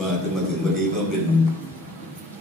ว่าจะมาถึงวันนี้ก็เป็น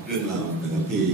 เรื่องราวนะครับที่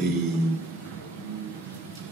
มี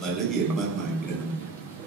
รายละเอียดมากมายนะครับ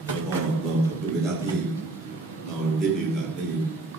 แล้วก็เราขอบคุณพระเจ้าที่เราได้มีโอกาสได้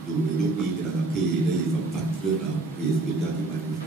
ดูในยุคนี้นะครับที่ได้สัมผัสเรื่องราวของพระเยซูคริสต์เจ้าที่มาที่นี่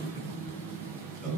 ครับ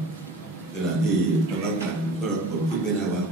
ขณะที่ทางร่างกายก็ผมคิดไม่ได้ว่า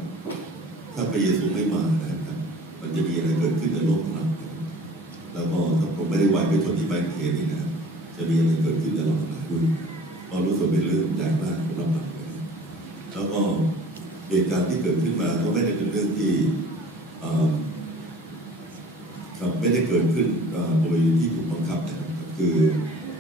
ถ้าพระเยซูไม่มานะครับ มันจะมีอะไรเกิดขึ้นในโลกของเราแล้วก็ถ้าผมไม่ได้ไหวไปชนที่แบเขนนี่นะครับ จะมีอะไรเกิดขึ้นในโลองเราด้วยเพราะรู้สึกเป็นเรื่องใหญ่มากของเราแล้วก็เหตุการณ์ที่เกิดขึ้นมาก็ไม่ได้เป็นเรื่องที่ไม่ได้เกิดขึ้นโดยที่ถูกบังคับนะครับคือ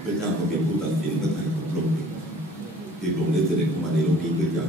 พระเจ้าก็เป็นผู้ตัดสินพระทัยของพระองค์ที่พระองค์ได้เสด็จเข้ามาในโลกนี้เพื่อจะ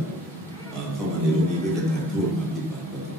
เอ่อเข้ามาในโลกนี้เพื่อจะถ่ายทอดความผิดบาปของเรา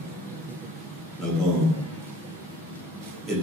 แล้วก็เป็น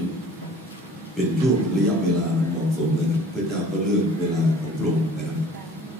เป็นช่วงระยะเวลาเหมาะสมนะครับ พระเจ้าก็เลือกเวลาของพระองค์นะครับ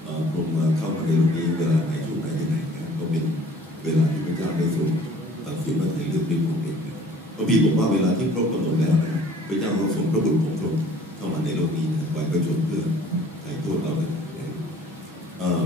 เอ่อพระองค์มาเข้ามาในโลกนี้เวลาไหนช่วงไหนยังไงนะครับก็เป็นเวลาที่พระเจ้าได้ทรงตัดสินพระทัยเลือกเป็นของเองนะครับพระบีบอกว่าเวลาที่ครบกำหนดแล้วนะพระเจ้าก็ส่งพระบุตรของพระองค์เข้ามาในโลกนี้นะไว้ประชนเพื่อไถ่โทษเราเลยนะเอ่อ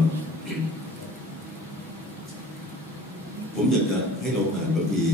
ผมอยากจะให้เราอ่านพระบี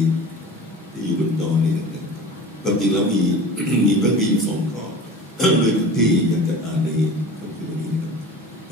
ที่อยู่บนจอนี้นะครับความจริงแล้วมีมีพระบีอยู่สองข้อโดยที่อยาก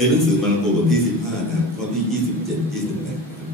ในหนังสือมาระโกบทที่สิบห้านะครับข้อที่ยี่สิบเจ็ดยี่สิบแปดนะครับ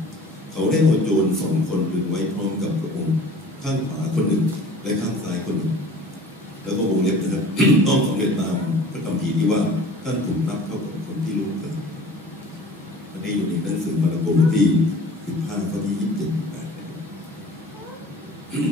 เขาได้เอาโจรสองคนดึงไว้พร้อมกับพระองค์ ข้างขวาคนหนึ่ง และข้างซ้ายคนหนึ่ง แล้วก็วงเล็บนะครับ ต้องสำเร็จตามพระคัมภีร์ที่ว่าท่านถูกนับเข้ากับคนที่รู้เกิดอันนี้อยู่ในหนังสือมาระโกบทที่สิบห้าข้อที่ยี่สิบเจ็ดแปด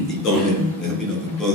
อีกตอนหนึ่งนะครับพี่น้องก็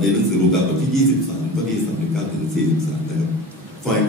ในหนังสือลูกาบทที่ยี่สิบสามข้อที่สามสิบเก้าถึงสี่สิบสามนะครับ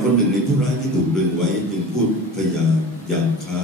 คนหนึ่งในผู้ร้ายที่ถูกดึงไว้จึงพูดพยาอยากค้า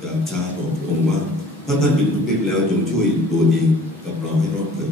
อยากช้าบอกพระองค์ว่าถ้าท่านเป็นผู้เล็กแล้วจงช่วยตัวเองกับเราให้รอดเถิด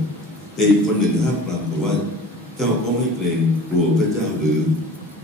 แต่อีกคนหนึ่งห้ามปรามบอกว่า เจ้าก็ไม่เกรงกลัวพระเจ้าหรือ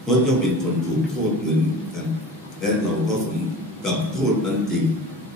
เพราะเจ้าเป็นคนถูกโทษเหมือนกันและเราก็สมกับโทษนั้นจริง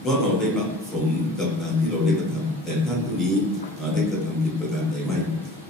เพราะเราได้รับสมกับการที่เราได้กระทำแต่ท่านผู้นี้ได้กระทำผิดประการใดไหม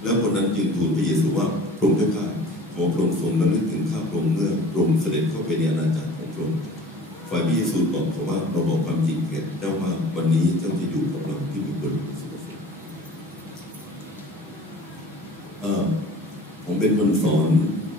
แล้วคนนั้นจึงทูลพระเยซูว่าพระองค์เจ้าข้า ขอพระองค์ทรงระลึกถึงข้าพระองค์เมื่อพระองค์เสด็จเข้าไปในอาณาจักรของพระองค์ฝ่ายพระเยซูตอบเขาว่าเราบอกความจริงแก่เจ้าว่าวันนี้เจ้าจะอยู่กับเราที่มีบนสุขสรเอ่อผมเป็นคนสอน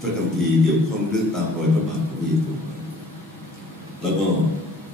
พระคัมภีร์เกี่ยวข้องเรื่องตามรอยพระบาทของพระเยซูแล้วก็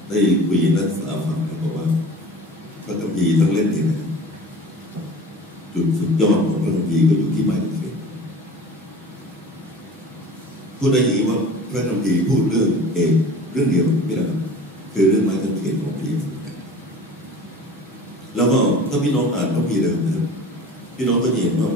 ได้คุยนักศึกษาฟังเขาบอกว่า พระคัมภีร์ทั้งเล่มเนี่ยนะจุดสุดยอดของพระคัมภีร์ก็อยู่ที่ไมู้ดได้อย่างนี้ว่าพระคัมภีร์พูดเรื่องเอกเรื่องเดียวไม่ได้คือเรื่องไม้กางเขนของพระเยซูแล้วก็ถ้าพี่น้องอ่านพระคัมภีร์เดิมนะครับพี่น้องก็เห็นว่า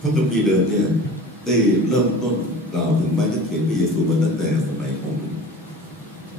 พระคัมภีร์เดิมเนี่ยได้เริ่มต้นกล่าวถึงไม้กางเขนพระเยซูมาตั้งแต่สมัยของ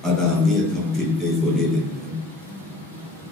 อาดามเนี่ยทำผิดในสวนเอเดน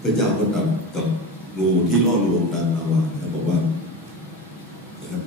พระเจ้าก็ตรัสกับงูที่ล่อลวงนางอาวานะบอกว่านะครับ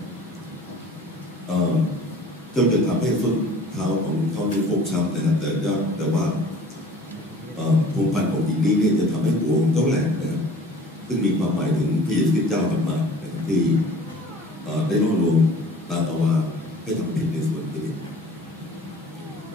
เอ่อจ้าจะทำให้ส้น ช้ำนะครับแต่แต่ว่าเอ่อภูมิพันธ์ของหญิงนี้เนี่ยจะทำให้หัวของเจ้าแหลกนะครับซึ่งมีความหมายถึงพระเยซูคริสต์เจ้ากับมาที่ได้ล่อลวงนางอาวาให้ทำผิดในส่วนนี้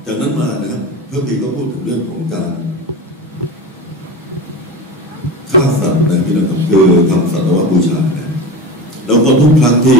จากนั้นมานะครับเพระบีก็พูดถึงเรื่องของการฆ่าสัตว์นะพี่น้องครับคือทำสัตว์บูชานะแล้วก็ทุกครั้งที่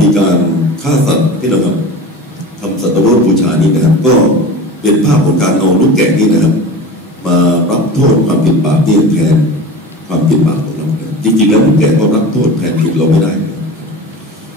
มีการฆ่าสัตว์พี่น้องครับทำ สัตว์บูชานี้นะครับ ก็เป็นภาพของการเอาลูกแกะนี่นะครับ มารับโทษความผิดบาปที่แทนความผิดบาปของเราจริงๆแล้วลูกแกะก็รับโทษแทนผิดเราไม่ได้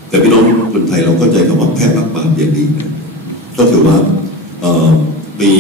แต่พี่น้องคนไทยเราก็ใจคำว่าแพ้รับบาปอย่างดีนะก็ถือว่ามี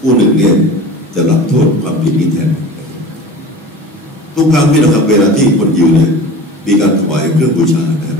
ผู้หนึ่งเนี่ยจะรับโทษความผิดนี้แทนทุกครั้งที่นะครับเวลาที่คนยิวเนี่ยมีการถวายเครื่องบูชานะครับ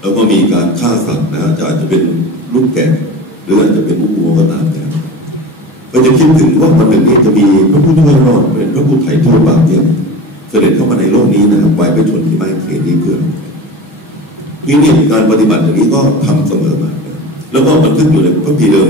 แล้วก็มีการฆ่าสัตว์นะครับจะอาจจะเป็น ลูกแกะหรืออาจจะเป็นลูกวัวก็ตามนะครับก็จะคิดถึงว่าวันหนึ่งนี้จะมีพระผู้ช่วยรอดเป็นพระผู้ไถ่โทษบาปเนี่ยเสด็จเข้ามาในโลกนี้นะครับไว้ไปชนที่ไม้เขนนี้เพื่อนี่เนี่ยการปฏิบัติอย่างนี้ก็ทำเสมอมา แล้วก็บันทึกอยู่ในพระพีเดิม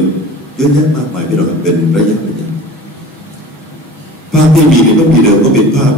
เยอะแยะมากมายพี่น้องครับเป็นระยะระยะภาพที่มีในพระพีเดิมก็เป็นภาพ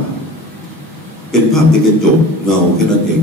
เป็นภาพที่กระจกเงาแค่นั้นเอง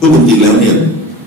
ก็จริงๆแล้วเนี่ย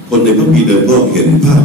คนในพระพีเดิมก็เห็นภาพ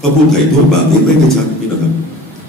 พระผู้ไถ่โทษบาปนี้ไม่ได้ชัดพี่นะครับ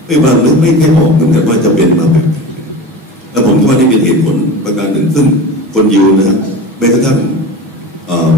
ไม่บางนึกไม่แค่ออกเหมือนกันว่าจะเป็นมาแบบไหนแล้วผมว่านี่เป็นเหตุผลประการหนึ่ง ซึ่งคนยิวนะครับแม้กระทั่ง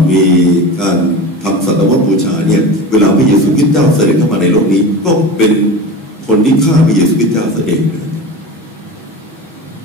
มีการทำสัตวบูชาเนี่ยเวลาพระเยซูคริสต์เจ้าเสด็จเข้ามาในโลกนี้ ก็เป็นคนที่ฆ่าพระเยซูคริสต์เจ้าเสเองนะครับ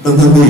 ทั้งทั้งที่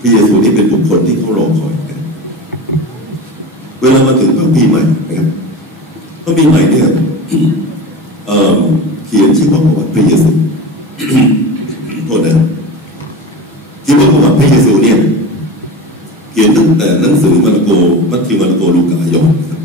พระเยซูนี่เป็นบุคคลที่เขารอคอยนะเวลามาถึงพระปีใหม่นะครับพระปีใหม่เนี่ย เขียนชีวประวัติพระเยซูโทษนะชีวประวัติพระเยซูเนี่ย เขียนตั้งแต่หนังสือมาระโก มัทธิวมาระโกลูกายอนครับ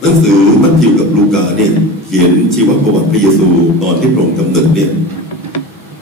หนังสือมัทธิวกับลูกาเนี่ย เขียนชีวประวัติพระเยซูตอนที่พระองค์กำเนิดเนี่ย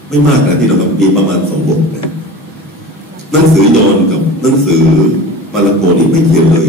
ไม่มากนะที่เราครับมีประมาณสองบทนะหนังสือยอนกับหนังสือมาระโกนี่ไม่เขียนเลย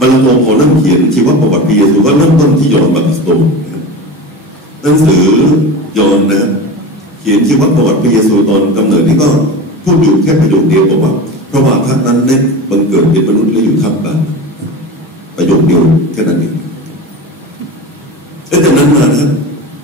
มาระโกพอเริ่มเขียนชีวประวัติพระเยซูก็เริ่มต้นที่ยอห์นบัพติสโตนหนังสือยอห์นนะครับเขียนชีวประวัติพระเยซูตอนกำเนิดนี่ก็พูดอยู่แค่ประโยคเดียวบอกว่าพระว่าท่านนั้นได้บังเกิดเป็นมนุษย์และอยู่ท่ามกลางประโยคเดียวแค่นั้นเองแล้วจากนั้นมานะครับ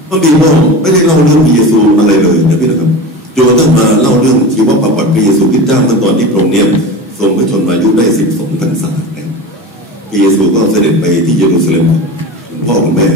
พระบิดาไม่ได้เล่าเรื่องพระเยซูอะไรเลยนะพี่นะครับจนกระทั่งมาเล่าเรื่องชีวประวัติพระเยซูคริสต์เจ้าเมื่อตอนที่พระองค์เนี่ยทรงพระชนมายุได้สิบสองพรรษา พระเยซูก็เสด็จไปที่เยรูซาเล็มคุณพ่อคุณแม่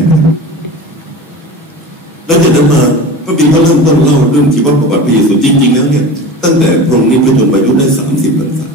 แล้วจากนั้นมาพระบิดาก็เริ่มต้นเล่าเรื่องชีวประวัติพระเยซูจริง ๆ แล้วเนี่ยตั้งแต่พระองค์นี้พระชนมายุได้สามสิบพรรษา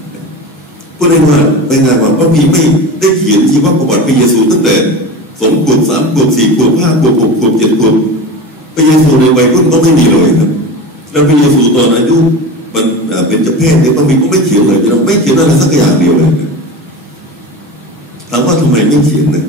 พูดง่ายว่าในงานว่าพระบิดาไม่ได้เขียนชีวประวัติพระเยซู ตั้งแต่สองขวบสามขวบสี่ขวบห้าขวบหกขวบเจ็ดขวบพระเยซูในวัยรุ่นก็ไม่มีเลยครับแล้วพระเยซูตอนอายุมันเป็นจ้าเพศเนี่ยพระบิดาก็ไม่เขียนเลยเราไม่เขียนอะไรสักอย่างเดียวเลยนะ ถามว่าทำไมไม่เขียนนะ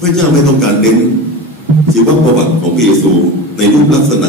พระเจ้าไม่ต้องการเน้นชีวประวัติของพระเยซูในรูปลักษณะ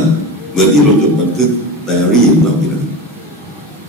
เหมือนที่เราจดบันทึกไดอารี่ของเรานี่นะ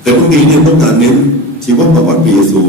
แต่พระบิดาเนี่ยต้องการเน้นชีวประวัติพระเยซู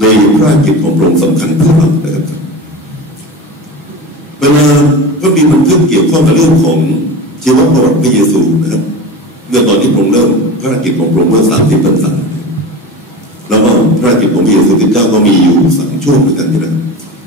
ในพระกิจของพระองค์สำคัญเพื่อเรานะครับเวลาพระบิดบันทึกเกี่ยวข้องกับเรื่องของชีวประวัติพระเยซูนะครับเมื่อตอนที่พระองค์เริ่มพระกิจของพระองค์เมื่อสามสิบพรรษาแล้ว กิจของพระเยซูคริสต์เจ้าก็มีอยู่สามช่วงด้วยกันนะครับ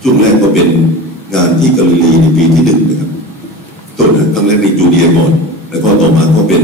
ช่วงแรกก็เป็นงานที่กาลิลีในปีที่หนึ่งนะครับต้นครั้งแรกในจูเดียก่อน แล้วก็ต่อมาก็เป็น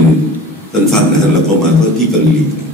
สั้นๆนะฮะแล้วก็มาก็ที่กาลิลีนะ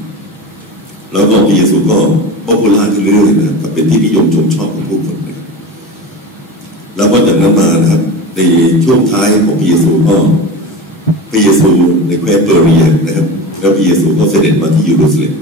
แล้วก็พระเยซูก็ popular ขึ้นเรื่อยๆนะครับก็เป็นที่นิยมชมชอบของผู้คนนะครับแล้วก็จากนั้นมานะครับ ในช่วงท้ายของพระเยซูก็พระเยซูในแคว้นเปอร์เรียนะครับ แล้วพระเยซูก็เสด็จมาที่เยรูซาเล็ม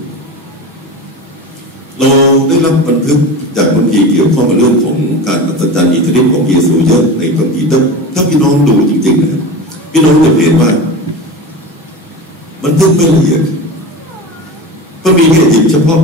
เราได้รับบันทึกจากคัมภีเกี่ยวข้องกับเรื่องของการอัศจรรย์อิทธิฤทธิ์ของพระเยซูเยอะในคัมภีถ้าถ้าพี่น้องดูจริงๆนะพี่น้องจะเห็นว่าบันทึกไม่ละเอียดก็มีแค่หยิบเฉพาะ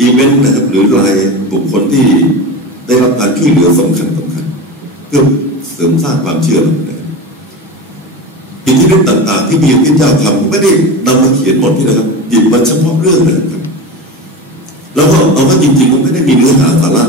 อีเวนต์นะครับ หรือรายบุคคลที่ได้รับการช่วยเหลือสำคัญสำคัญเพื่อเสริมสร้างความเชื่อเรานะครับอิทธิฤทธิ์ต่าง ๆ ที่มีพระเจ้าทำไม่ได้นำมาเขียนหมดนี่นะครับหยิบมาเฉพาะเรื่องนะ แล้วก็เอาว่าจริงๆมันไม่ได้มีเนื้อหาสาระ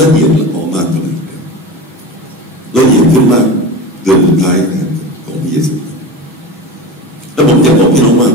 ละเอียดละออมากเท่าไหร่นะครับละเอียดขึ้นมากเดือนสุดท้ายนะครับของพระเยซูแล้วผมจะบอกพี่น้องว่า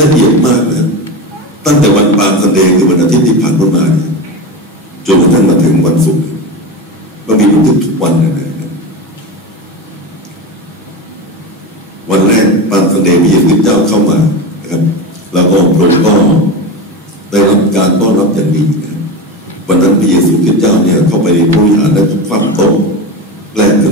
ละเอียดมากนะตั้งแต่วันปางสันเดย์คือวันอาทิตย์ที่ผ่านพ้นมาเนี่ยจนกระทั่งมาถึงวันศุกร์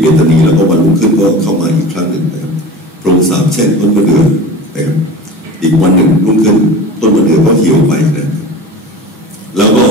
เบธานีแล้วก็วันรุ่งขึ้นก็เข้ามาอีกครั้งหนึ่งนะครับพระองค์สาปแช่งต้นมะเดื่อนะครับอีกวันหนึ่งรุ่งขึ้นต้นมะเดื่อก็เหี่ยวไปนะครับแล้วก็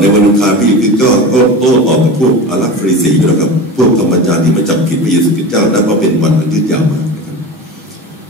ในวันอังคารพระเยซูคริสต์ก็ก็โต้ตอบกับพวกอาลักษณ์ฟาริสีนะครับ พวกธรรมจารย์ที่มาจับผิดพระเยซูคริสต์เจ้านับว่าเป็นวันอันยืดยาวมากนะครับ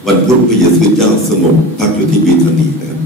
วันพุธพระเยซูคริสต์เจ้าสงบพักอยู่ที่เบธานีนะครับ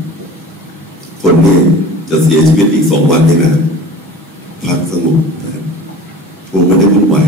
คนนี้จะเสียชีวิตอีกสองวันนี่นะพักสงบนะครับพวกไม่ได้วุ่นวาย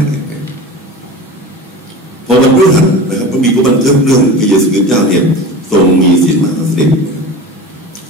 อะไรกันพอวันพฤหัสนะครับพระมีก็บันทึกเรื่องพระเยซูคริสต์เจ้าเนี่ยทรงมีศีลมหาเสด็จนะครับ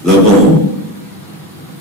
แล้วก็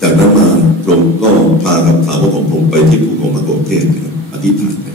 จากนั้นมาพระองค์ก็พากับสาวกของพระองค์ไปที่ภูเขามะโกเทศนะครับอธิษฐานนะ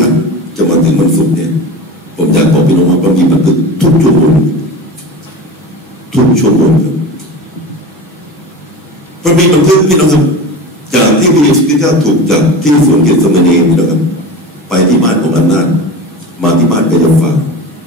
ครับจะมาถึงวันศุกร์เนี่ยผมอยากบอกพี่น้องว่าพระบีบันทึกทุกชั่วโมงทุกชั่วโมงครับพระบีบันทึกพี่น้องครับจากที่พระเยซูคริสต์เจ้าถูกจากที่สวนเกสมนีพี่น้องครับ ไปที่บ้านของอันนาถมาที่บ้านกายาฟา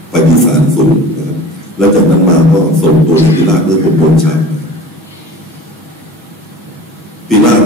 ไปที่ศาลสูงนะครับแล้วจากนั้นมาก็ส่งตัวปิลาตเมื่อผมบนชาปิลาต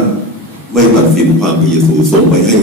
ไม่ตัดสินความพระเยซูส่งไปให้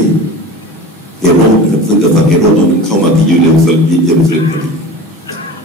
เฮโรดนะครับซึ่งกษัตริย์เฮโรดตอนนั้นเข้ามาที่ยูเยรูซาเล็มเยรูซาเล็มพอดี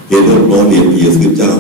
เฮโรดล้อเลียนพระเยซูเจ้า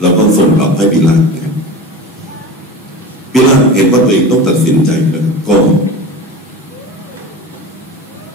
แล้วก็ส่งกลับให้ปิลาตนะครับปิลาตเห็นว่าตัวเองต้องตัดสินใจนะครับก็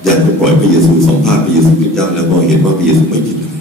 อยากจะปล่อยพ ระเยซูสัมภาษณ์พระเยซูคริสต์เจ้าแล้วก็เห็นว่าพระเยซูไม่ผิดอะไร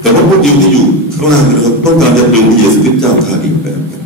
แต่ว่าพวกยิวที่อยู่ข้างล่างนะครับต้องการจะดึงพระเยซูคริสต์เจ้าท่าเดียวนะครับ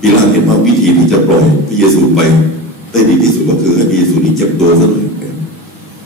ปิลาเห็นว่าวิธีที่จะปล่อยพระเยซูไปได้ดีที่สุดก็คือให้พระเยซูนี่เจ็บตัวซะหน่อย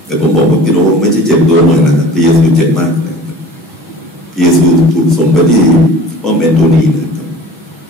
แต่ผมบอกว่าพี่น้องไม่ใช่เจ็บตัวหน่อยนะครับพระเยซูเจ็บมากนะพระเยซูถูกส่งไปที่ป้อมแอนโทนีนะครับ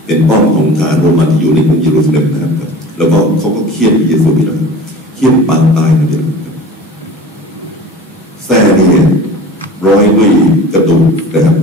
เป็นป้อมของทหารโรมันที่อยู่ในกรุงเยรูซาเล็มนะครับ แล้วก็เขาก็เคียนพระเยซูพี่น้อง เคี่ยนปางตายนะพี่น้องแซ่นี่ร้อยด้วยกระดูกนะครับ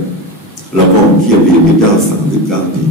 แล้วก็เคียนพระเยซูเจ้าสามสิบเก้าที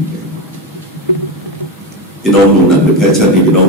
พี่น้องดูหนังเป็น Passion นี่พี่น้อง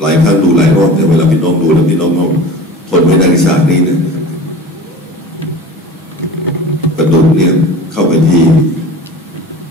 หลายครั้งดูหลายรอบแต่เวลาพี่น้องดูแล้วพี่น้องเอาทนไม่ได้ฉากนี้เนี่ยนะกระดูกเนี่ยเข้าไปที่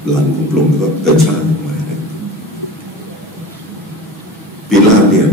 หลังของพระองค์แล้วก็กระชากออกมานะครับปีลาตเนี่ย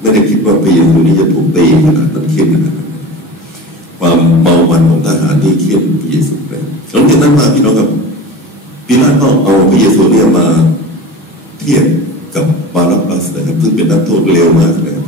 ไม่ได้คิดว่าพระเยซูนี่จะถูกตี ขึ้นเฆี่ยนขนาดนั้นความเมามันของทหารที่เฆี่ยนพระเยซูไปหลังจากนั้นมาพี่น้องครับปีลาตก็เอาพระเยซูเนี่ยมาเทียบกับบารับบาสนะครับซึ่งเป็นนักโทษเร็วมากนะครับ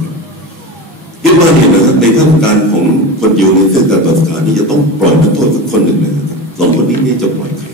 คิดว่าเนี่ยนะครับในท่ามกลารของคนอยู่ในเส้นการตัดสถานนี้จะต้องปล่อยนักโทษสักคนหนึ่งนะครับสองคนนี้เนี่ยจะปล่อยใคร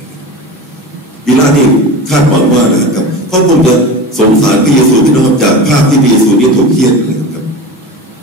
ปิลาตนี่คาดหวังว่านะครับเขาคงจะสงสารพระเยซูพี่น้องจากภาพที่พระเยซูเนี่ยถูกเคี่ยนนะครับ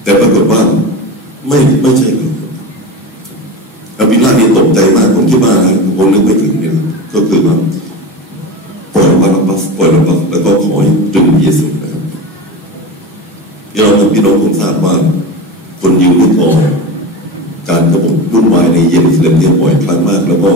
แต่ปรากฏว่า ไม่ไม่ใช่เลยครับปิลานี่ตกใจมากผมคิดว่าคงนึกไม่ถึงเนี่ยก็คือว่าปล่อยบารับบาสปล่อยบารับบาสแล้วก็ขอให้ดึงเยซูนะครับพี่น้องพี่น้องคงทราบว่า คนยิวนี่พอการกระบฏรุ่นวายในเยรูซาเล็มเนี่ยบ่อยครั้งมาก แล้วก็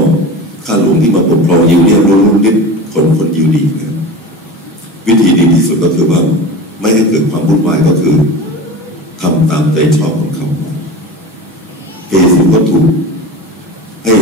ข้าหลวงที่มาปกครองยิวเนี่ยรู้นิดคนคนยิวดีนะครับวิธีดีที่สุดก็คือว่า ไม่ให้เกิดความวุ่นวายก็คือทำตามใจชอบของเขา เยซูก็ถูกให้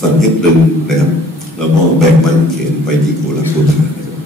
สั่งให้ตรึงนะครับแล้วก็แบกไม้กางเขนไปที่โคราชโคทานะครับ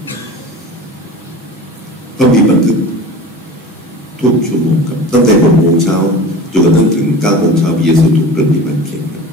ก็มีบันทึกทุกชั่วโมงครับตั้งแต่หกโมงเช้าจนกระทั่งถึงเก้าโมงเช้าพระเยซูถูกตรึงที่ไม้กางเขนครับ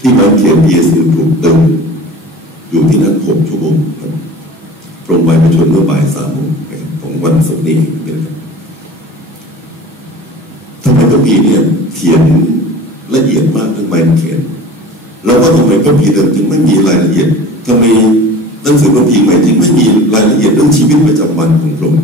ที่ม้กางเขนพระเยซูถูกตึงอยู่ที่นั่นหกชั่วโมงครับพรงไว้ประชนเมื่อบ่ายสามโมงของวันศุกร์นี้นครับ ระบีเนี่ยเขียนละเอียดมากเรื่องไม้กางเขนแล้วก็ทำไมพระพีเดิมจึงไม่มีรายละเอียดทำไมหนังสือพระพีใหม่จึงไม่มีรายละเอียดเรื่องชีวิตประจำวันของพระองค์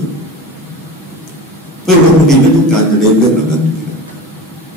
เพื่อพระพีไม่ต้องการจะเน้นเรื่องเหล่านั้น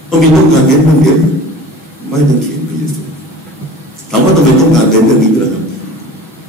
พระพีต้องการเน้นเรื่องเดียวไม่ต้องเขียนพระเยซูถามว่าทำไมต้องการเน้นเรื่องนี้นะครับ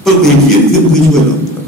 พระพีเขียนขึ้นเพื่อช่วยเราครับ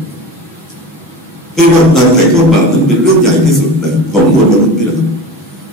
เพื่อว่าการไถ่โทษบาปนั้นเป็นเรื่องใหญ่ที่สุดนะของมวลมนุษย์นี่แหละครับ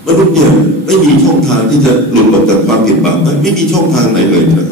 มนุษย์เนี่ยไม่มีช่องทางที่จะหลุดออกจากความผิดบาปได้ไม่มีช่องทางไหนเลยนะครับ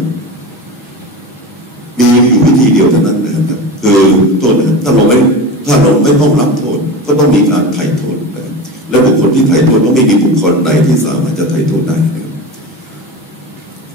มีอยู่วิธีเดียวเท่านั้นนะครับคือโทษนะถ้าเราไม่ถ้าเราไม่ต้องรับโทษ ก็ต้องมีการไถ่โทษนะและบุคคลที่ไถ่โทษก็ไม่มีบุคคลใดที่สามารถจะไถ่โทษได้นะครับ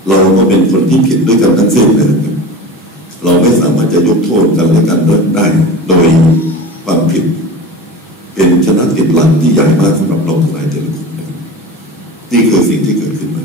เราก็เป็นคนที่ผิดด้วยกันทั้งสิ้นนะครับเราไม่สามารถจะยกโทษกันและกันได้ โดยความผิด เป็นชนะติดหลังที่ใหญ่มากสำหรับเราทั้งหลายแต่ละคน นี่คือสิ่งที่เกิดขึ้นมา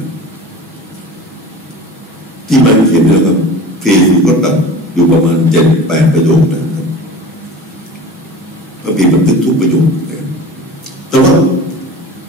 ที่มันเขียนนะครับเฟซบุ๊กก็ตัดอยู่ประมาณเจ็ดแปดประโยคนะครับพระบีบันทึกทุกประโยคนะครับแต่ว่า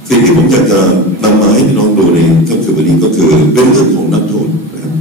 สิ่งที่ผมอยากจะนำมาให้น้องดูในค่ำคืนวันนี้ก็คือเป็นเรื่องของนักโทษนะครับ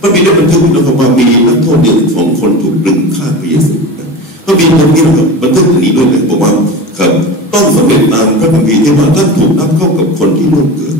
พระบีได้บันทึกนะครับว่ามีนักโทษเนี่ยสองคนถูกดึงฆ่าพระเยซูนะพระบีตรงนี้นะครับบันทึกอันนี้ด้วยนะบอกว่า ครับต้องสำเร็จตามพระคัมภีร์ที่ว่าท่านถูกนับเข้ากับคนที่ล่วงเกิน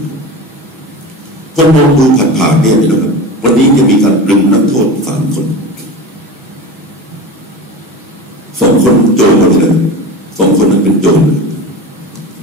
คนมองดูผ่านๆเนี่ยนะครับ วันนี้จะมีการดึงนักโทษสามคนสองคนโจรมาเลยสองคนนั้นเป็นโจร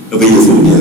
แล้วไปเยซูเนี่ย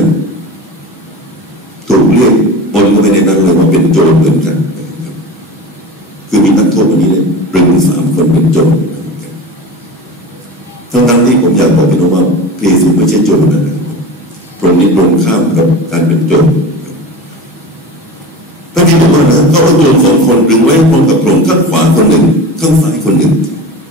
เขาเอาโจรสองคนดึงไว้พร้อมกับพระองค์ข้างขวาคนหนึ่งข้างซ้ายคนหนึ่ง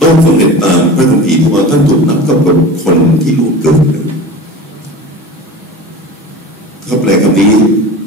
ต้องสำเร็จตามพระคัมภีร์ที่ว่าท่านถูกนับกับคนที่ลูกเกิดนถ้าแปลคำนี้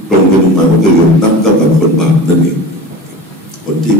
ตรงไปตรงมาก็คือนับกับคนบาปนั่นเองคนที่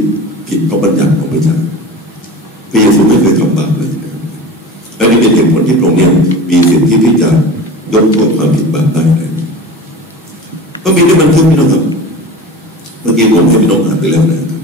ผิดพระบัญญัติของพระเจ้าพระเยซูไม่เคยทำบาปเลยนะครับและนี่เป็นเหตุผลที่พรงเนี่ยมีสิทธิที่จะยกโทษความผิดบาปได้นะก็มีได้บันทึกพี่น้องครับ เมื่อกี้ผมให้พี่น้องอ่านไปแล้วนะครับ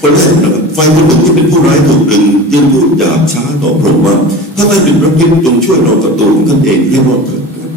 คนแรกนะครับไฟคนหนึ่งที่เป็นผู้ร้ายถูกดึงยืนพูดหยาบช้าต่อพระองค์ว่าถ้าท่านเป็นพระคิดจงช่วยเรากับตัวของท่านเองให้รอดเถิดนะครับ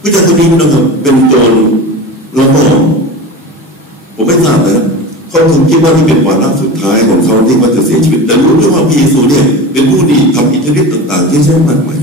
ผู้ชายคนนี้นะครับเป็นโจรล้วก็ผมไม่ทราบนะครับเขาคงคิดว่านี่เป็นวาระสุดท้ายของเขาที่ว่าจะเสียชีวิตแต่รู้ด้วยว่าพระเยซูเนี่ยเป็นผู้ดีทำอิทธิฤทธิ์ต่าง ๆ ที่ใช้มากมาย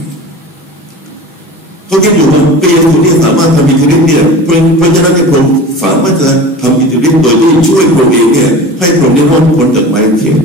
เขาคิดอยู่ว่าพระเยซูเนี่สามารถทำอิทธิฤทธิ์เนี่ยเพราะเพราะฉะนั้นเนี่ยพระองค์สามารถจะทำอิทธิฤทธิ์โดยที่ช่วยพระองค์เองเนี่ยให้พระองค์ได้รอดพ้นจากไม้กางเขน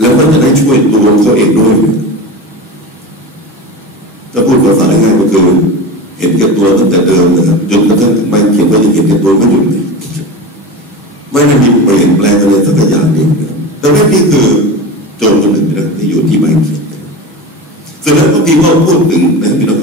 แล้วก็จะได้ช่วยตัวเขาเองด้วยถ้าพูดภาษาง่ายก็คือเห็นแก่ตัวตั้งแต่เดิมนะครับจนกระทั่งไม้กางเขนก็ยังเห็นแก่ตัวไม่หยุดเลยไม่ได้มีเปลี่ยนแปลงอะไรสักอย่างเดียวนะครับแต่ว่านี่คือโจรคนหนึ่งนะครับที่อยู่ที่ไม้กางเขนเสร็จแล้วพระพี่ก็พูดถึงนะพี่น้อง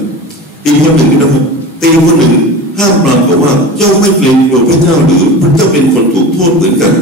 ตีคนหนึ่งนะครับตีคนหนึ่งห้ามปรามบอกว่าเจ้าไม่เกรงกลัวพระเจ้าหรือพระเจ้าเป็นคนถูกโทษเหมือนกัน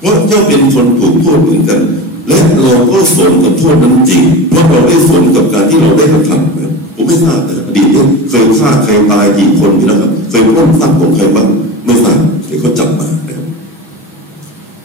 เพราะเจ้าเป็นคนถูกโทษเหมือนกัน และเราก็สมกับโทษนั้นจริง เพราะเราได้สมกับการที่เราได้กระทำนะครับผมไม่ทราบนะอดีตเนี่ยเคยฆ่าใครตายกี่คนพี่นะครับเคยปล้นทรัพย์ของใครบ้างไม่ทราบเดี๋ยวเขาจับมานะครับ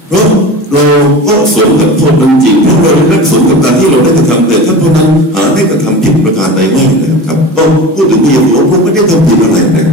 เพราะ เราก็สมกับโทษนั้นจริงเพราะเราได้รับสมกับการที่เราได้กระทำแต่ท่านพนั้นหาได้กระทำผิดประการใดไม่นะครับต้องพูดถึงพระเยซูว่าพระองค์ไม่ได้ทำผิดอะไรนะ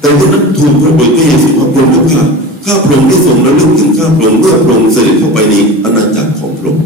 แต่ท่านนั้นทูลพระบริพระเยซูว่าพระองค์ข้าข้าพระองค์ได้ทรงระลึกถึงข้าพระองค์เมื่อพระองค์เสด็จเข้าไปในอาณาจักรของพระองค์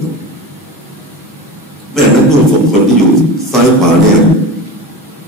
แม่นั้นด้วสองคนที่อยู่ซ้ายขวาเนี่ย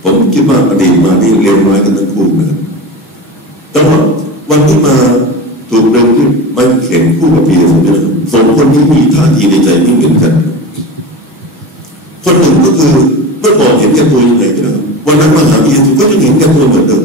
ผมคิดว่าอดีตมานี่เรียนร้ายกันทั้งคู่นะครับแต่ว่าวันที่มาถูกเดินที่ไมันเข็น คู่กับพระเยซูเนี่ยสองคนนี้มีท่าทีในใจไม่เหมือนกัน คนหนึ่งก็คือเมื่อก่อนเห็นแก่ตัวยังไงนะครับวันนั้นมาหาพระเยซูก็จะเห็นแก่ตัวเหมือนเดิม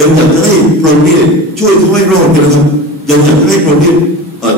ยังอยากให้พระเนี่ยช่วยเขาให้รอดนะครับยังอยากให้พระเนี่ย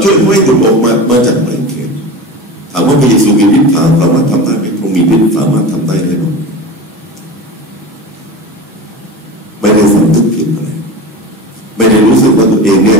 ช่วยเขาให้หลุดออกมามาจากไม้กางเขนถามว่าพระเยซูมีฤทธิ์สามารถทำได้ไหมพระมีฤทธิ์สามารถทำได้แน่นอนไม่ได้สำนึกผิดอะไรไม่ได้รู้สึกว่าตัวเองเนี่ย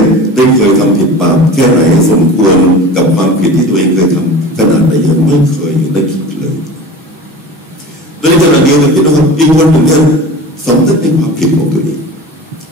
ทำผิดบาปแค่ไหนสมควรกับความผิดที่ตัวเองเคยทำขนาดไหนยังไม่เคยได้คิดเลยโดยขณะเดียวกันพี่น้องอีกคนหนึ่งเนี่ยสำนึกในความผิดของตัวเอง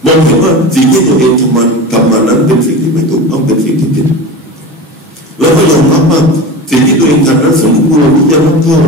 มองเห็นว่าสิ่งที่ตัวเองทำมันทำมานั้นเป็นสิ่งที่ไม่ถูกต้องเป็นสิ่งที่ผิดแล้วก็ยอมรับว่าสิ่งที่ตัวเองทำนั้นสมควรที่จะรับโทษ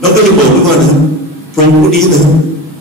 แล้วก็ยังบอกด้วยว่านะพระองค์ผู้นี้นะ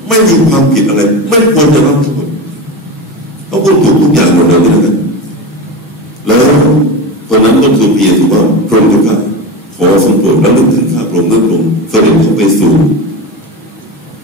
ไม่มีความผิดอะไร ไม่ควรจะรับโทษเขาพูดถูกทุก อย่างหมดเลยนะครับแล้วคนนั้นก็คือเพียรถือว่าพระองค์ข้าขอทรงโปรดแล้วนึกถึงข้าพระองเมื่อพระองค์เสด็จเข้าไปสู่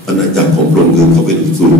อาณาจักรของพระองค์คือเข้าไปสู่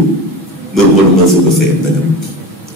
เมืองบนเมืองสุกเกษมนะครับ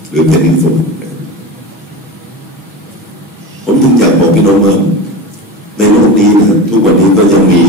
หรือแผ่นดินสวรรค์ผมจึงอยากบอกพี่น้องว่าในโลกนี้นะทุกวันนี้ก็ยังมี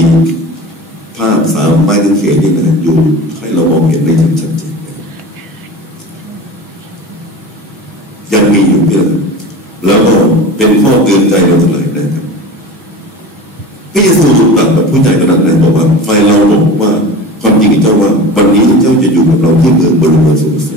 ภาพสามไม้กางเขนนี่นะอยู่ให้เรามองเห็นได้ชัดเจนยังมีอยู่เพื่อนแล้วก็เป็นข้อเตือนใจเราทั้งหลายนะครับ พระเยซูตรัสกับบผู้ใหญ่ขนาดนั้นบอกว่าไฟเราบอกว่าความจริงเจ้าว่า วันนี้เจ้าจะอยู่กับเราที่เมืองบริเวณสุสถี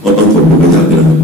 เราต้องทนบทยานนะครับ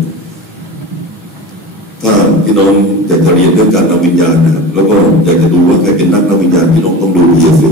ถ้าพี่น้องอยากจะเรียนเรื่องการนำวิญญาณนะครับแล้วก็อยากจะดูว่าใครเป็นนักนำวิญญาณพี่น้องต้องดูพระเยซู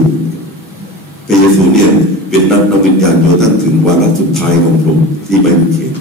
พระเยซูเนี่ยเป็นนักนำวิญญาณจนทั้งถึงวาระสุดท้ายของพระองค์ที่ไม่มีเขต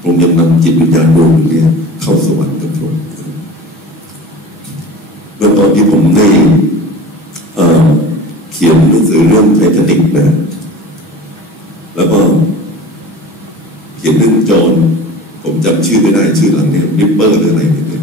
พระองค์ยังนำจิตวิญญาณดวงนี้เข้าสวรรค์กับพระองค์ มื่อตอนที่ผมได้เขียนหนังสือเรื่องไททานิกนะแล้วก็เขียนเรื่องจอห์นผมจำชื่อไม่ได้ชื่อหลังเนี่ยริปเปอร์หรืออะไรเนี่ย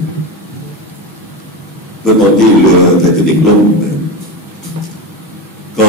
เมื่อตอนที่เรือไททานิกล่มนะก็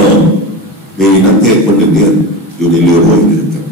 มีนักเทศคนหนึ่งเนี่ยอยู่ในเรือด้วยนะครับ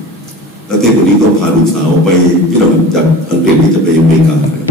นักเทศคนนี้ก็พาลูกสาวไปที่เราจากอังกฤษที่จะไปอเมริกานะครับ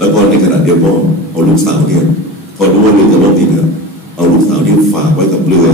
แล้วก็ในขณะเดียวกันเอาลูกสาวเนี่ยพอรู้ว่าเรือจะล่มนี่นะครับเอาลูกสาวเนี่ยฝากไว้กับเรือ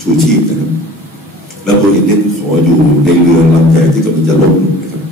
ชูชีพนะครับ แล้วตัวเองเนี่ยขออยู่ในเรือลำใหญ่ที่กำลังจะล่มนะครับ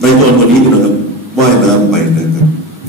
ในตอนวันนี้นะครับว่ายน้ำไปนะครับ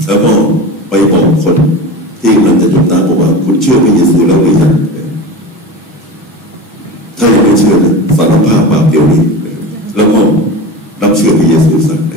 แล้วก็ไปบอกคนที่กำลังจะจมน้ำบอกว่า คุณเชื่อพระเยซูแล้วหรือยังถ้ายังไม่เชื่อนะสารภาพบาปเดี๋ยวนี้ แล้วก็รับเชื่อพระเยซูสัก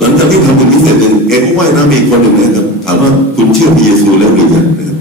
หลังจากที่ทำเป็นพิเศษหนึ่งแกก็ว่ายน้ำมีคนหนึ่งนะครับถามว่าคุณเชื่อพระเยซูแล้วหรือยังนะครับ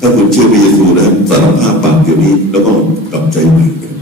ถ้าคุณเชื่อพระเยซูนะสารภาพบาปเดี๋ยวนี้ แล้วก็กลับใจใหม่นะครับ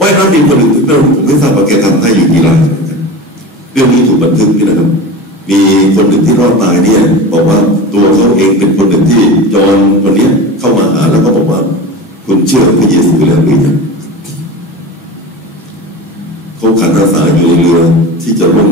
ว่ายน้ำมีคนหนึ่งที่เราผมไม่ทราบว่าแกทำให้อยู่กี่รายนะครับเรื่องนี้ถูกบันทึกนี่นะครับ มีคนหนึ่งที่รอดตายเนี่ย บอกว่าตัวเขาเองเป็นคนหนึ่งที่จอนคนนี้เข้ามาหาแล้วก็บอกว่า คุณเชื่อพระเยซูแล้วหรือยังเขาขันอาสาอยู่ในเรือที่จะร่ม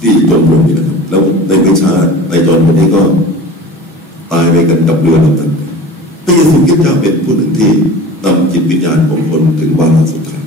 ที่จมลงนี่นะครับ แล้วในไม่ช้าในจอนคนนี้ก็ตายไปกันกับเรือลำนั้นพระเยซูคริสต์เจ้าเป็นผู้หนึ่งที่นำจิตวิญญาณของคนถึงวาระสุดท้าย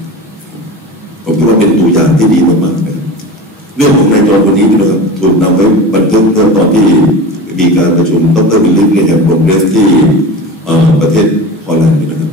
ผมคิดว่าเป็นตัวอย่างที่ดีมากๆเลยเรื่องของนายจอนคนนี้นะครับถูกนำไว้บันทึกเมื่อตอนที่มีการประชุมดรวิลลิงเนี่ยครับโรงเรียนที่ประเทศฮอลแลนด์นี่นะครับ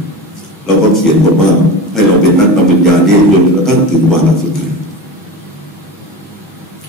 เราก็เขียนบทว่าให้เราเป็นนักนำวิญญาณที่จนกระทั่งถึงวาระสุดท้าย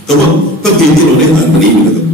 ก็ว่าพระพีที่เราได้อ่านมานี้นะครับ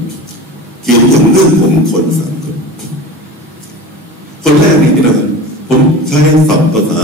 เขียนถึงเรื่องของคนสามคน คนแรกนี่นะครับผมใช้ศัพท์ภาษา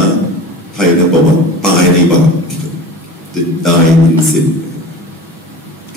ไทยนะบอกว่า ตายในบาป die in sin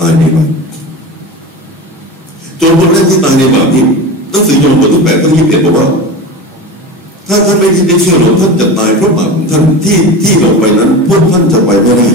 ตายในบาปจนคนแรกที่ตายในบาปนี่หนังสือโยมบทที่แปดข้อยี่สิบเอ็ดบอกว่าถ้าท่านไม่ได้เชื่อเราท่านจะตายเพราะบาปของท่านที่ที่เราไปนั้นพวกท่านจะไปไม่ได้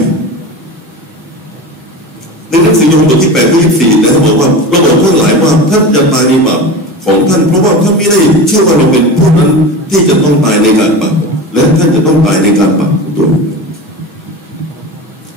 ในหนังสือโยมบทที่แปดข้อที่สี่นะครับบอกว่าเราบอกท่านหลายว่าท่านจะตายในบาปของท่านเพราะว่าท่านไม่ได้เชื่อว่าเราเป็นผู้นั้นที่จะต้องตายในการบาปและท่านจะต้องตายในการบาปของตัว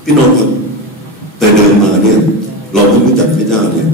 พี่น้องครับแต่เดินมาเนี่ย เราไม่รู้จักพระเจ้าเนี่ย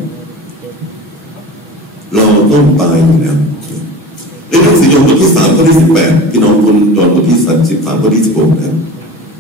เราต้องตายอยู่แล้วในหนังสือโยมบทที่สามข้อที่สิบแปดพี่น้องคุณยอนบทที่สามสิบสามข้อที่สิบหกนะครับ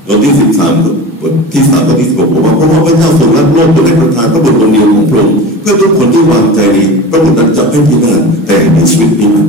บทที่สิบสามบ ทที่สามข้อที่สิบหกบอกว่าเพราะว่าพระเจ้าทรงรักโลกจนได้ประทานพระบุตรองค์เดียวของพระองค์เพื่อทุกคนที่วางใจในพระบุตรนั้นจะไม่พินาศแต่ในชีวิตนี้มัน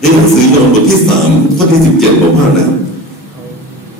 ในหนังสือยอห์นบทที่สามข้อที่สิบเจ็ดบอกว่านะ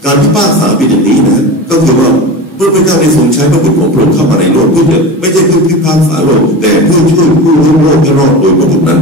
การพิพากษาเป็นอย่างนี้นะ ก็คือว่าเมื่อพระเจ้าได้ทรงใช้พระบุตรของพระองค์เข้ามาในโลกเพื่อไม่ใช่เพื่อพิพากษาโลกแต่เพื่อช่วยผู้ร่วมโลกให้รอดโดยพระบุตรนั้น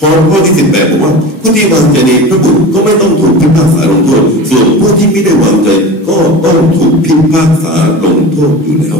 พอข้อที่สิบแปดบอกว่าผู้ที่วางใจในพระบุตรก็ไม่ต้องถูกพิพากษาลงโทษ ส่วนผู้ที่ไม่ได้วางใจก็ต้องถูกพิพากษาลงโทษอยู่แล้ว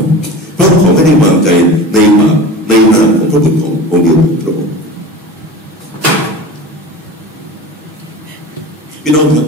เพราะเขาไม่ได้วางใจในบาในนามของพระบุตรขององค์เดียวพระองค์พี่น้องครับ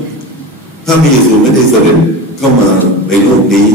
ถ้าพระเยซูไม่ได้เสด็จเข้ามาในโลกนี้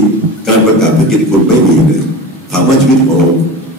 การประกาศพระกิตติคุณไม่มีเลยถามว่าชีวิตของเรา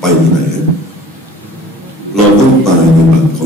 ไปที่ไหนเราต้องตายในบาปข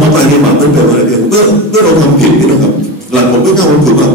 เราเองคำว่าตายในบาปนั่นแปลว่าอะไรเพียงเมื่อเมื่อเราทำผิดนี่นะครับ หลักของพระเจ้าก็คือว่า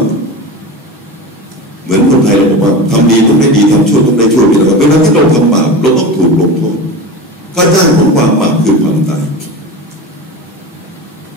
เหมือนคนไทยเราบอกว่าทำดีต้องได้ดีทำชั่วต้องได้ชั่วนี่นะครับเวลาที่เราทำบาปเราต้องถูกลงโทษค่าจ้างของความบาปคือความตาย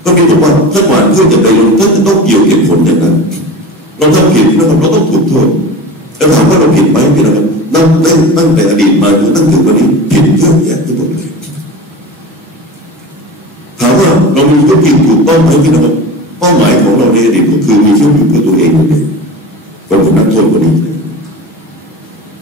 ก็มีบอกว่าถ้าหวานเพื่อจะไปลงท่านจะต้องเกี่ยวเก็บผลอย่างนั้น เราทำผิดนะครับเราต้องถูกโทษแต่ถามว่าเราผิดไหมพี่นะครับนั่งตั้งตั้งแต่อดีตมาจนตั้งถึงวันนี้ผิดเยอะแยะไปหมดเลยถามว่า เรามีธุรกิจถูกต้องไหมพี่นะครับเป้าหมายของเราในอดีตก็คือมีชีวิตอยู่เพื่อตัวเองอย่เดียวคนคนนั้นโทษคนนี้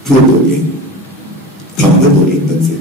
เพื่อตัวเองทำเพื่อตัวเองตั้งสิ้น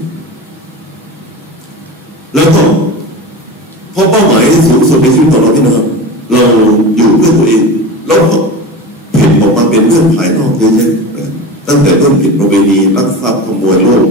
แล้วก็เพราะเป้าหมายสูงสุดในชีวิตของเราที่นะครับเราอยู่เพื่อตัวเองเราก็ผิดออกมาเป็นเรื่องภายนอกเยอะแยะตั้งแต่เรื่องผิดประเวณีรักทรัพย์ขโมยโลก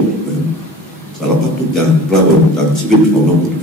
สารพัดทุกอย่างปรากฏจากชีวิตของเราหมด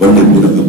วันหนึ่งนี่นะครับ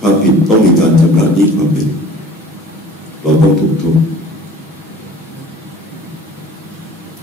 ความผิดต้องมีการชำระหนี้ความผิด เราต้องถูกโทษ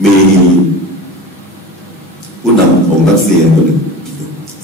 มีผู้นำของรัสเซียคนหนึ่ง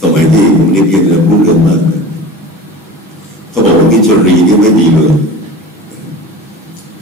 สมัยที่ผมเรียนเรียนเรื่องรู้เรื่องมากเลยเขาบอกว่ามิชรีนี่ไม่ดีเลย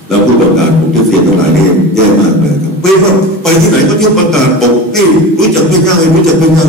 แล้วผู้ประกาศผมจะเสียทั้งหลายเนี่แย่มากเลยครับไม่ว่าไปที่ไหนก็เที่ยวประกาศบอกให้รู้จักพระเจ้าให้รู้จักพระเจ้า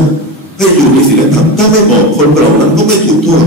ให้อยู่ในศีลธรรมถ้าไม่บอกคนเหล่านั้นก็ไม่ถูกโทษ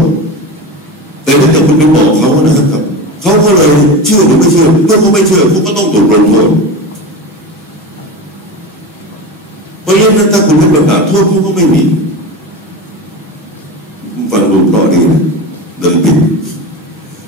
แต่ถ้าเกิดคุณไปบอกเขานะครับเขาก็เลยเชื่อหรือไม่เชื่อเมื่อเขาไม่เชื่อเขาก็ต้องถูกลงโทษเพราะฉะนั้นถ้าคุณไม่ประกาศโทษเขาก็ไม่มีฟังดูเพราะดีนะเดินผิด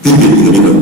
ที่ผิดอย่างนี้นะ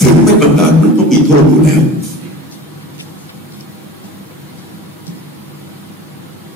ถึงไม่ประกาศมันก็มีโทษอยู่แล้ว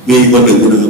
มีคนหนึ่งนะครับ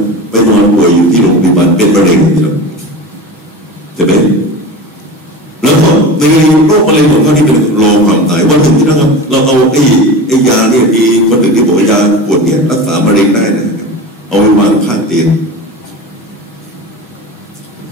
ในคมะเร็งขอที่เป็นโรงความตายวันหนึ่งที่นะครับ เราเอาไอ้ไอ้ยาเนี่ยมีคนหนึ่งที่บอกว่ายาปวดเนี่ยรักษามะเร็งได้นะครับ เอาไปวางข้างเตียง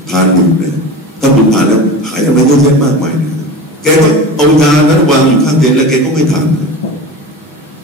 ทานอยู่นะถ้าคุณทานแล้วหายอะไรเยอะแยะมากมายนะแกก็เอายานั้นวางอยู่ข้างเตียงแล้วแกก็ไม่ทาน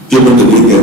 จนมันถึงแก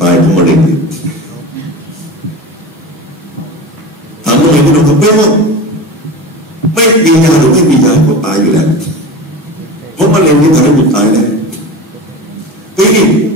ตายเพราะมะเร็งถามว่าไงพี่น้องครับไม่ว่าไม่มียาหรือไม่มียาก็ตายอยู่แล้วเพราะมะเร็งนี่ทำให้คุณตายแน่พี่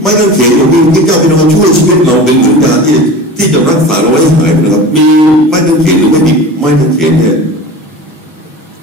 ไม่ต้องเขียนอย่างนี้ที่เจ้าพี่น้องช่วยชีวิตเราเป็นเหมือนยาที่ที่จะรักษาเราไว้หายนะครับมีไม่ต้องเขียนหรือไม่มีไม่ต้องเขียนเนี่ย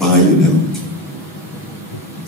ตายอยู่แล้ว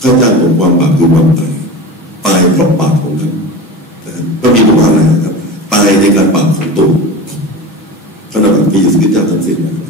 ข้าจ้างของความบาปคือความตายตายเพราะบาปของท่านนะครับก็มีประมาณอะไรน ตายในการบาปของตัวขณะที่พระเยซูคริสต์เจ้าทำสิ้นนะครับ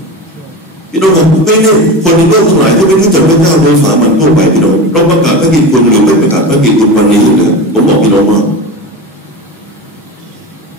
พี่น้องครับไม่เนี่ยคนในโลกทั้งหลายที่ไม่รู้จักพระเจ้าโดยสามัญทั่วไปพี่น้องเราประกาศพระกิตคุณหรือไม่ประกาศพระกิตคุณวันนี้นะผมบอกพี่น้องว่า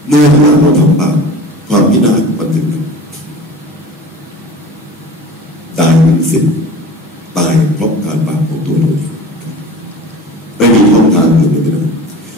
เมื่อเราทำบาปความพินาศมันถึงตายเป็นสิ้นตายเพราะการบาปของตัวเราเองไม่มีช่องทางอื่นเลยน้อง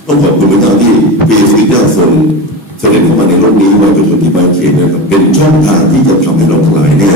ต้องขอบคุณพระเจ้าที่พระเยซูคริสต์เจ้าทรงเสด็จเข้ามาในโลกนี้ไว้เป็นคนที่ไว้เขนนะครับ เป็นช่องทางที่จะทำให้เราทั้งหลายเนี่ย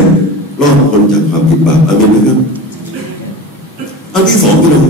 รอดพ้นจากความผิดบาปอาเมนไหมครับ อันที่สองพี่น้อง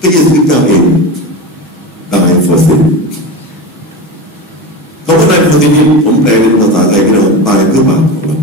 พระเยซูคริสต์เจ้าเองตาย for sin เขาก็ได้พอทีนี้ผมแปลเป็นภาษาไทยพี่น้องตายเพื่อบาปของเรา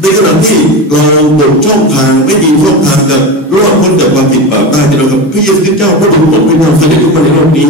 ในขณะที่เราบดช่องทางไม่มีช่องทางจะรอดพ้นจากความผิดบาปได้พี่น้องครับพระเยซูคริสต์เจ้าพระองค์ของพระเจ้าเสด็จเข้ามาในโลกนี้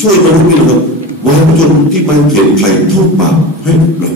ช่วยมนุษย์พี่น้องครับ ไว้พระชนที่ไปเขียนไถ่โทษบาปให้เรา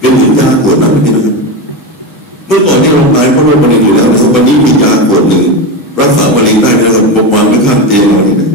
เป็นหินยาขวดนั้นพี่น้องครับเมื่อก่อนที่เราตายเพราะโรคมะเร็งอยู่แล้วนะครับวันนี้มียาขวดหนึ่งรักษามะเร็งได้นะครับบอกวางไว้ข้างเตียงเรานี่นะ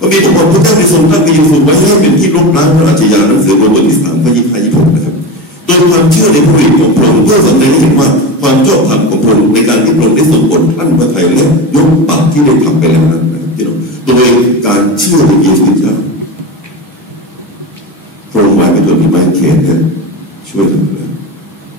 ก็มีบอกว่าพระเจ้าในทรงตั้งพระเยซูไว้ให้เป็นที่ลบล้างพระราชยาหนังสือโรมบทที่สามข้อยี่สิบห้ายี่สิบหกนะครับโดยความเชื่อในพระฤทธิ์ของพระองค์เพื่อสำแดงให้เห็นว่าความชอบธรรมของพระองค์ในการที่พระองค์ได้ทรงกดท่านพระทัยและยกบาปที่ได้ทำไปแล้วนั้น โดยการเชื่อในเยซูคริสต์เจ้าพระองค์ไว้เป็นตัวมีไม้เขนเนี่ยช่วยเหลือ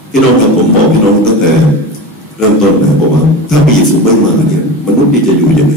พี่น้องครับผมบอกพี่น้องตั้งแต่เริ่มต้นนะบอกว่า ถ้าพระเยซูไม่มาเนี่ยมนุษย์นี่จะอยู่ยังไง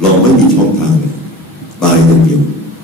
เราไม่มีช่องทางเลยตายอย่างเดียว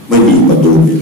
ไม่มีประตูเลย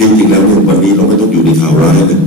จริงๆแล้วเนี่ยวันนี้เราไม่ต้องอยู่ในข่าวร้ายนะ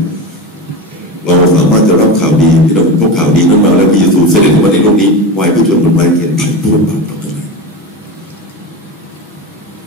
เราสามารถจะรับข่าวดีที่เราพบข่าวดีนั้นมาแล้วพระเยซูเสด็จเข้ามาในโลกนี้ไว้เพื่อชนคนไม้เขียนไถ่โทษบาปเราทั้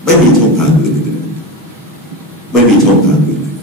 ไม่มีช่องทางอื่นเลยไม่มีช่องทางอื่นเลย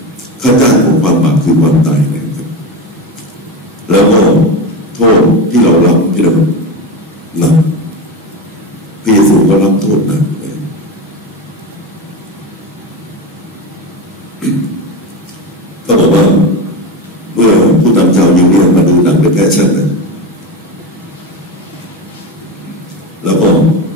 ข้าจ้างของความบาปคือความตายนะครับแล้ว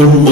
ง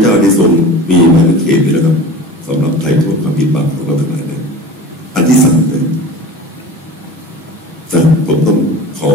เจ้าได้ทรงมีแม่เขตไปแล้วครับสำหรับไถ่โทษความผิดบาปของเราทั้งหลายนะอันที่สามเลยแต่ผมต้องขอ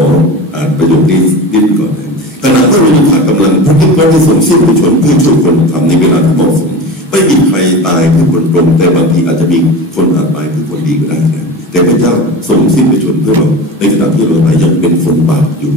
อ่านประโยคนี้นิดก่อนนะขณะเมื่เราอยู่ขาดกำลังพระคิดว่าที่ทรงสิ้นประชนเพื่อช่วยคนทำในเวลาที่เหมาะสมไม่มีใครตายเพื่อคนตรง แต่บางทีอาจจะมีคนอาจตายเพื่อคนดีก็ได้นะแต่พระเจ้าทรงสิ้นประชนเพื่อเราในขณะที่เราตายยังเป็นคนบาปอยู่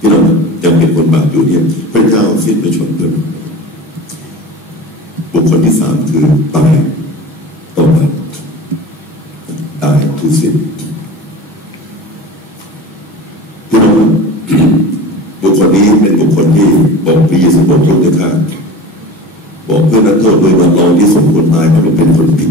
ที่เรายังเป็นคนบาปอยู่เนี่ยพระเจ้าสิ้นประชนเพื่อเรา บุคคลที่สามคือตายต่อไปตายทุสิตพี่น้องบุคคลนี้เป็นบุคคลที่บอกพระเยซูบอกยกเลิกข้าบอกเพื่อนนักโทษโดยว่าเราที่สมควรตายเพราะเราเป็นคนผิด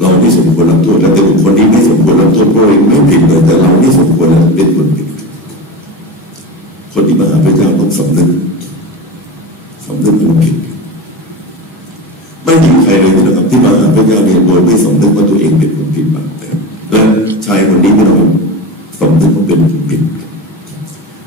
เราที่สมควรรับโทษแล้วแต่บุคคลนี้ไม่สมควรรับโทษเพราะเราไม่ผิดเลยแต่เราที่สมควรแล้วเป็นคนผิดคนที่มาหาพระเจ้าต้องสำนึก สำนึกว่าผิดไม่มีใครเลยนะครับที่มาหาพระเจ้าเนี่ยโดยไม่สำนึกว่าตัวเองเป็นคนผิดบาปและชายคนนี้ไม่ต้องสำนึกว่าเป็นคนผิด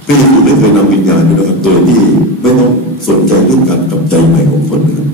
พระเยซูไม่เคยนำวิญญาณนะครับโดยที่ไม่ต้องสนใจเรื่องการกลับใจใหม่ของคนนะครับ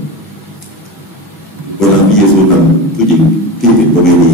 เวลาพระเยซูนำผู้หญิงที่ผิดประเวณี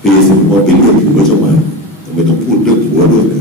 พระเยซูบอกเป็นเรื่องผัวเจ้ามาทำไมต้องพูดเรื่องผัวด้วยนะ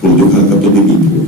ผมยกข้าครับจะไม่มีผัว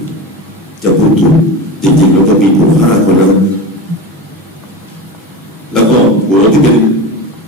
จะพูดถูกจริงๆเราจะมีผัวห้าคนแล้วแล้วก็ผัวที่เป็น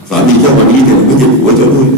สามีเจ้าวันนี้เนี่ยไม่ใช่ผัวเจ้าด้วย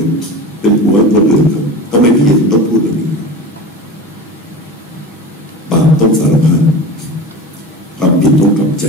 เป็นผัวคนอื่นครับทำไมพี่ถึงต้องพูดอย่างนี้บาปต้องสารภาพความผิดต้องกลับใจ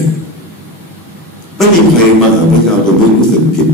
ไม่มีใครมาหาพระเจ้าโดยไม่รู้สึกผิด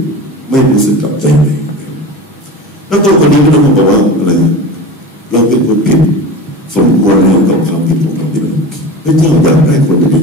ไม่รู้สึกกลับใจเลยแล้วตัวคนนี้ก็ต้องบอกว่าอะไรเราเป็นคนผิดสมควรแล้วกับ ผิดของเราที่เราพระเจ้าอยากได้คนดี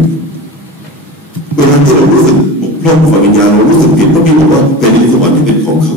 เวลาที่เรารู้สึกบกพร่องฝ่ายวิญญาณเรารู้สึกผิดพระบิดาบอกว่าเป็นในสวรรค์ที่เป็นของเขา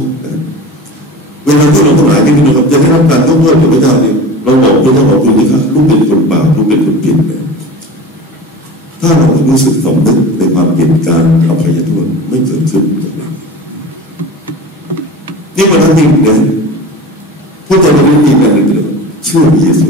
เวลาที่เราทั้งหลายที่มีนะครับจะได้รับการยกโทษจากพระเจ้าเนี่ยเราบอกพระเจ้าขอบคุณที่ค่ะลูกเป็นคนบาปลูกเป็นคนผิดนะถ้าเราไม่รู้สึกสำนึกในความผิดการอภัยโทษไม่เกิดขึ้นนี่มันทั้งจริงนะพวกเราไม่ได้ยินกันเลยเชื่อพระเยซู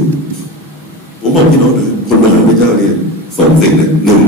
ผมบอกพี่น้องนคนมาหาพระเจ้าเนี่ยสองสิ่งนะหนึ่ง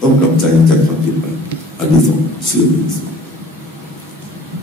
ต้องกลับใจจากความผิดบาปอันที่สองเชื่อพระเยซู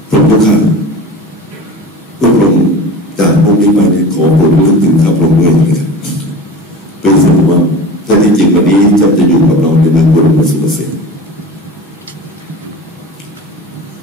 ผมทุกข้าพวกเราจากองค์นี้มาเนี่ยขอผมนึกถึงข้าพระองค์ด้วยนะครับเป็นสมมติว่าถ้าจริงวันนี้เจ้าจะอยู่กับเราในเมืองบุญมสุขเสถี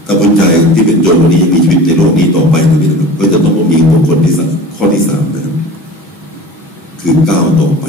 ถ้าคนใจที่เป็นโจรวันนี้ยังมีชีวิตในโลกนี้ต่อไปนะครับก็จะต้องมีบุคคลที่สามข้อที่สามนะครับ คือก้าวต่อไป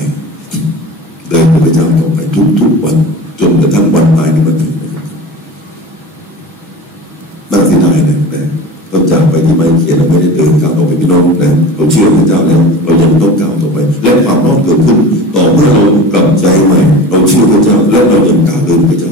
เดินกับพระเจ้าต่อไปทุกๆวัน จนกระทั่งวันตายนี่มาถึงนะครับน่าเสียดายนะแต่ต้องจากไปที่ไม่เขียนเราไม่ได้เดินก้าวต่อไปพี่น้องนะเราเชื่อพระเจ้าแล้วเรายังต้องก้าวต่อไป และความรอดเกิดขึ้น ต่อเมื่อเรากลับใจใหม่ เราเชื่อพระเจ้าและเรายังก้าวเดินพระเจ้า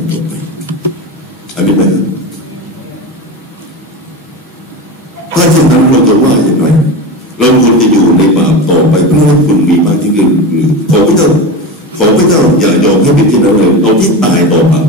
อย่ายอมให้เป็นที่นั้นเลยเราที่ตายต่อบา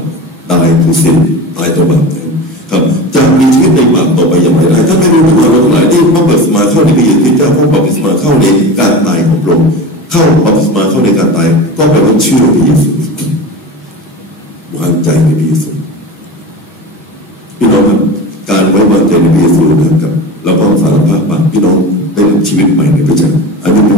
ตายทุสินตายต่อบาปนะครับจะมีชีวิตในบาปต่อไปอย่างไรได้ถ้าไม่รู้ตัวเราทั้งหลายที่พระบัพติศมาเข้าในพระเยซูเจ้าพระบัพติศมาเข้าในการตายของพระองค์เข้าบัพติศมาเข้าในการตายก็แปลว่าเชื่อพระเยซู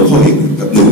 องข้อเองนะครับหนึ่ง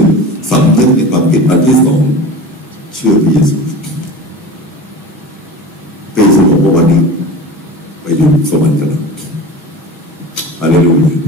สำนึกในความผิดอันที่สองเชื่อพระเยซูเปโตรบอกว่าวันนี้ไปอยู่สวรรค์กันแล้วฮาเลลูยา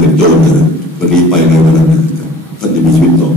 เป็นโจรนะวันนี้ไปในวันนั้นนะครับท่านจะมีชีวิตต่อ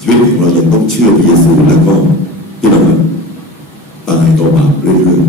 ชีวิตของเรายังต้องเชื่อพระเยซูแล้วก็พี่น้องครับตายต่อบาปเรื่อย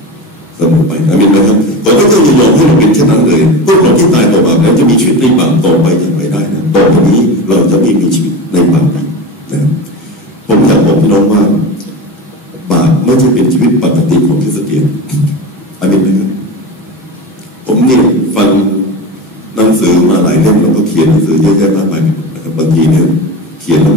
ๆเสมอไปอามินนะครับขอพระเจ้าอย่ายอมให้เราเป็นเช่นนั้นเลยพวกเราที่ตายต่อบาปแล้วจะมีชีวิตในบาปต่อไปอย่างไรได้นะต่อไปนี้เราจะไม่มีชีวิตในบาปนะผมอยากบอกพี่น้องว่า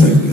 หมุ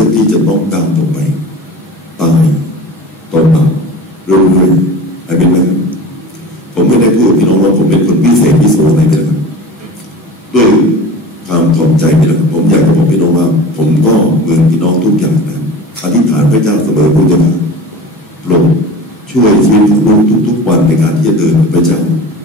ยังเป็นเรื่องที่จะต้องตามต่อไปตายต่อมาเรื่อยๆอะไรเป็นไหมครับผมไม่ได้พูดกับพี่น้องว่าผมเป็นคนพิเศษพิโสอะไรเลยนะครับด้วยความถ่อมใจนี่แหละครับผมอยากจะบอกพี่น้องว่า ผมก็เหมือนพี่น้องทุกอย่างนะอธิษฐานพระเจ้าเสมอพุทธะโปรดช่วยชีวิตลูกทุกๆวันในการที่จะเดินพระเจ้า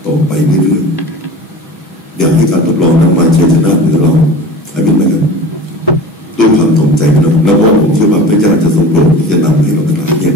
ต่อไปเรื่อยๆอยากให้การทดลองนั้นมาชัยชนะเหนือเราอามินไหมครับ เชื่อว่าพระเจ้าจะทรงโปรดที่จะนำให้เราทั้งหลายเนี่ย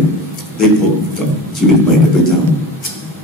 ได้พบกับชีวิตใหม่ในพระเจ้า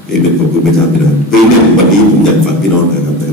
เอเมนขอบคุณพระเจ้าพี่น้องปีนี้วันนี้ผมอยากฝากพี่น้องนะครับแต่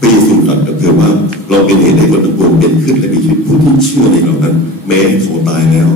ปีสุดท้ายก็คือว่าเราเป็นเหตุให้คนทั้งปวงเป็นขึ้นและมีชีวิตผู้ที่เชื่อในเรานั้น แม้เขาตายแล้ว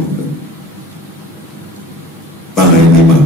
ตายในบาป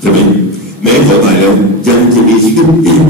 ใช่ไหมแม้เขาตายแล้วยังจะมีชีวิตอีก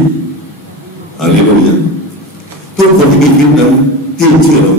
อะไรบ้างทุกคนที่มีชีวิตนั้นที่เชื่อเรา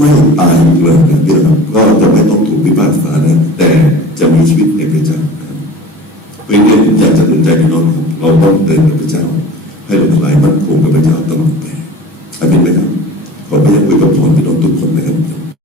ไม่ตายเกเลยนะพี่น้องก็จะไม่ต้องถูกพิพากษานะแต่จะมีชีวิตในพระเจ้าครับเพราะฉะนั้นผมอยากจะหนุนใจพี่น้องครับเราต้องเดินกับพระเจ้า ให้เราไหลายมั่นคงกับพระเจ้าตลอดไปอาเมนไหมครับขอพระเจ้าอวยพรพี่น้องทุกคนนะครับ